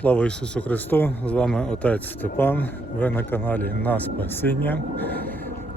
Слава Ісусу Христу! З вами отець Степан. Ви на каналі На Спасіння.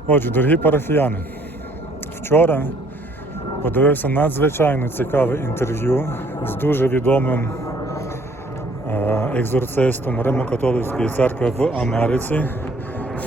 Отже, дорогі парафіяни, вчора подивився надзвичайно цікаве інтерв'ю з дуже відомим е, екзорцистом Римо-католицької церкви в Америці,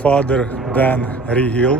Фадер Ден Рігіл.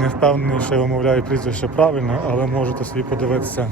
Не впевнений, що я вимовляю прізвище правильно, але можете собі подивитися.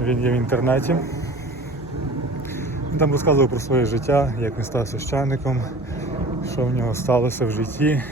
Він є в інтернеті. Він там розказував про своє життя, як він став священником, що в нього сталося в житті.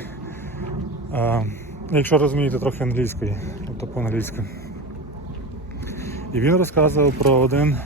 А, якщо розумієте трохи англійської, тобто по-англійськи. І він розказував про один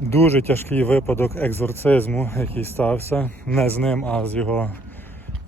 дуже тяжкий випадок екзорцизму, який стався не з ним, а з його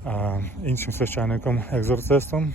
а, іншим священником, екзорцистом.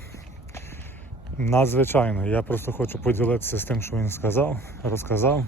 Надзвичайно. Я просто хочу поділитися з тим, що він сказав, розказав.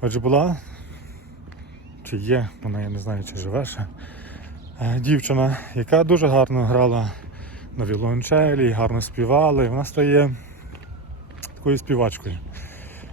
Отже, була чи є, вона я не знаю, чи живе ще. е, Дівчина, яка дуже гарно грала на віолончелі, гарно співала, і вона стає такою співачкою.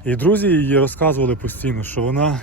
І друзі її розказували постійно, що вона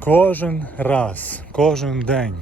кожен раз, кожен день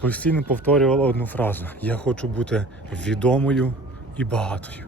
постійно повторювала одну фразу: Я хочу бути відомою і багатою.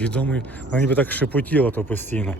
Відомою, вона ніби так шепотіла то постійно.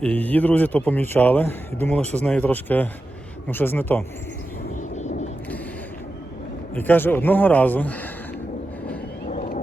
І її друзі то помічали і думали, що з нею трошки ну щось не то. І каже, одного разу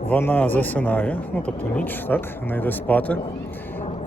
вона засинає, ну тобто ніч, так, вона йде спати,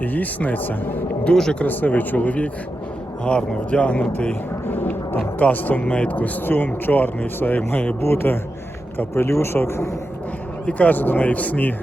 і їй сниться дуже красивий чоловік, гарно вдягнутий, там кастом мейд костюм, чорний, все має бути, капелюшок. І каже до неї в сні.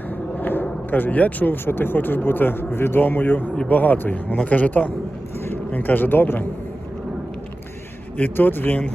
Каже, я чув, що ти хочеш бути відомою і багатою. Вона каже, так. Він каже, добре. І тут він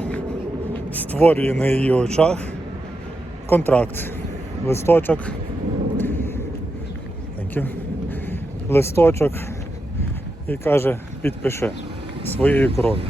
створює на її очах контракт. Листочок. Thank you. Листочок і каже, підпиши своєю кров'ю.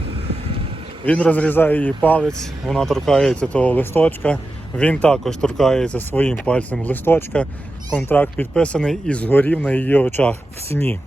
Він розрізає її палець, вона торкається того листочка, він також торкається своїм пальцем листочка. Контракт підписаний і згорів на її очах в сні.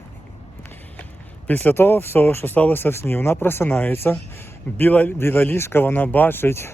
Після того всього, що сталося в сні, вона просинається, біла, біля ліжка вона бачить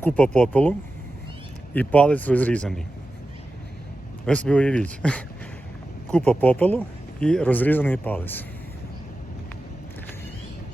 купа попелу і палець розрізаний. Ви собі уявіть. Купа попелу і розрізаний палець.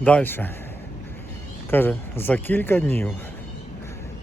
Далі. Каже, за кілька днів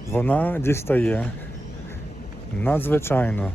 вона дістає надзвичайно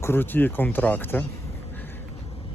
круті контракти.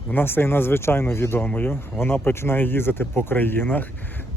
Вона стає надзвичайно відомою. Вона починає їздити по країнах,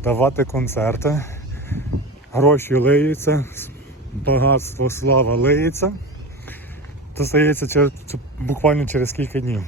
давати концерти, гроші лиються, багатство, слава лиється. Це стається буквально через кілька днів.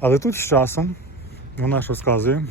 Але тут з часом вона ж розказує,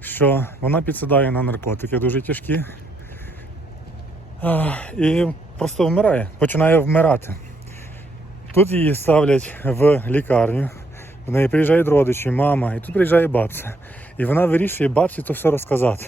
що вона підсідає на наркотики дуже тяжкі і просто вмирає, починає вмирати. Тут її ставлять в лікарню, в неї приїжджають родичі, мама, і тут приїжджає бабця. І вона вирішує бабці то все розказати.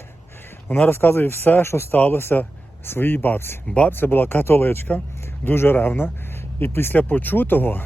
Вона розказує все, що сталося своїй бабці. Бабця була католичка, дуже ревна. І після почутого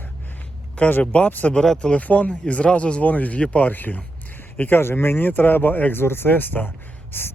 каже, бабця бере телефон і зразу дзвонить в єпархію. І каже, мені треба екзорциста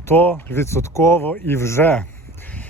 100% і вже.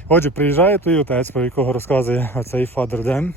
Отже, приїжджає той отець, про якого розказує оцей Фадер Ден.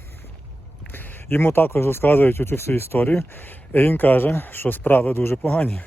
Йому також розказують цю всю історію. І він каже, що справи дуже погані.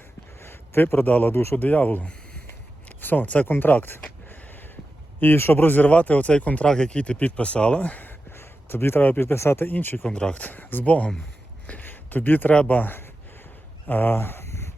Ти продала душу дияволу. Все, це контракт. І щоб розірвати оцей контракт, який ти підписала, тобі треба підписати інший контракт з Богом. Тобі треба а,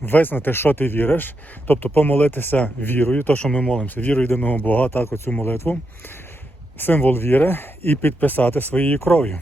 визнати, що ти віриш, тобто помолитися вірою, то, що ми молимося, вірою єдиного Бога, так, оцю молитву, символ віри, і підписати своєю кров'ю.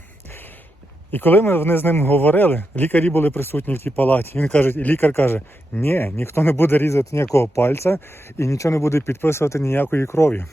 І коли ми вони з ним говорили, лікарі були присутні в тій палаті. Він каже, і лікар каже: ні, ніхто не буде різати ніякого пальця і нічого не буде підписувати ніякої кров'ю.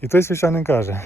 І той священник каже: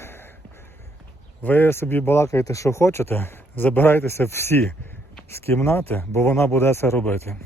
ви собі балакаєте, що хочете, забирайтеся всі з кімнати, бо вона буде це робити.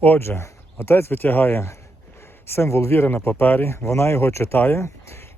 Отже, отець витягає символ віри на папері, вона його читає,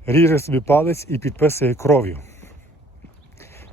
ріже собі палець і підписує кров'ю.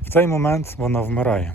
В цей момент вона вмирає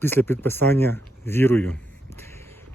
після підписання вірою.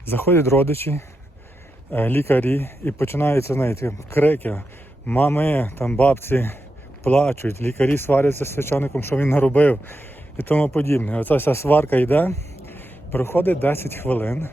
Заходять родичі, е, лікарі, і починаються знаєте, крики. Мами, там бабці плачуть, лікарі сваряться з священником, що він наробив і тому подібне. Оця вся сварка йде, проходить 10 хвилин.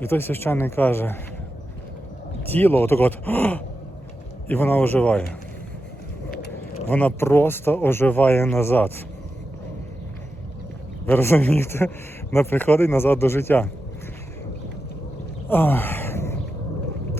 І той священник каже, тіло отак от, і вона оживає. Вона просто оживає назад. Ви розумієте? Вона приходить назад до життя.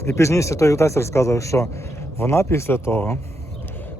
І пізніше той отець розказав, що вона після того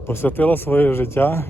посвятила своє життя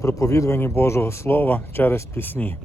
проповідуванні Божого Слова через пісні.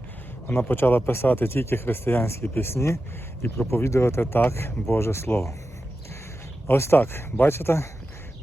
Вона почала писати тільки християнські пісні і проповідувати так Боже Слово. Ось так, бачите?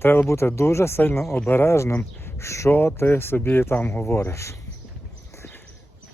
Треба бути дуже сильно обережним, що ти собі там говориш.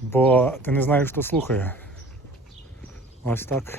Бо ти не знаєш, хто слухає. Ось так.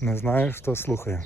Не знаєш, хто слухає.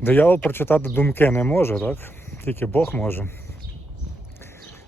Диявол прочитати думки не може, так? Тільки Бог може.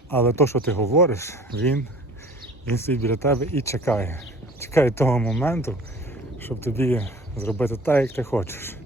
Але то, що ти говориш, він, він стоїть біля тебе і чекає. Чекає того моменту, щоб тобі зробити так, як ти хочеш,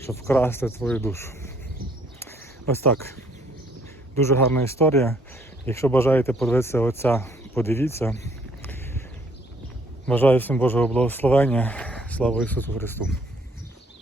щоб вкрасти твою душу. Ось так. Дуже гарна історія. Якщо бажаєте подивитися оця, подивіться. Бажаю всім Божого благословення. Слава Ісусу Христу!